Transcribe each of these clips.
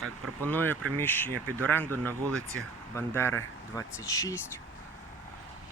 Так, пропоную приміщення під оренду на вулиці Бандери 26.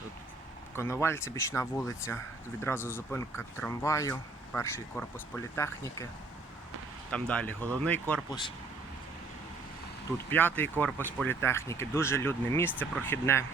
Тут Коновальця, бічна вулиця, відразу зупинка трамваю, перший корпус політехніки. Там далі головний корпус. Тут п'ятий корпус політехніки, дуже людне місце прохідне.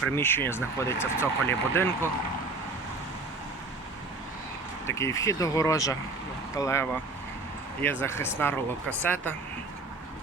Приміщення знаходиться в цоколі будинку. Такий вхід огорожа металева. Є захисна рулокасета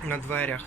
на дверях.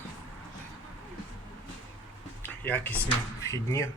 Якісні вхідні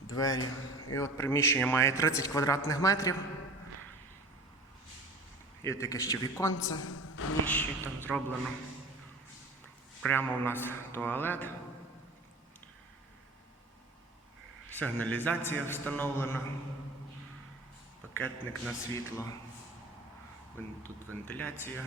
двері. І от приміщення має 30 квадратних метрів. Є таке ще віконце в ніші там зроблено. Прямо у нас туалет. Сигналізація встановлена. Пакетник на світло. Тут вентиляція.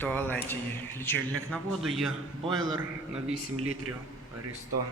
В туалеті є лічильник на воду, є бойлер на 8 літрів Арісто.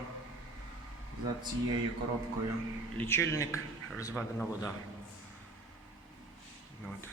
За цією коробкою лічильник, розведена вода. От.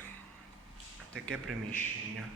Таке приміщення.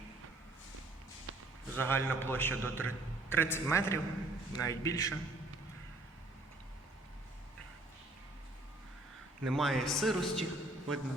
Загальна площа до 30 метрів, навіть більше. Немає сирості, видно,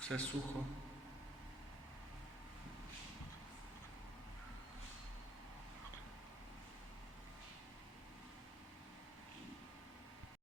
все сухо.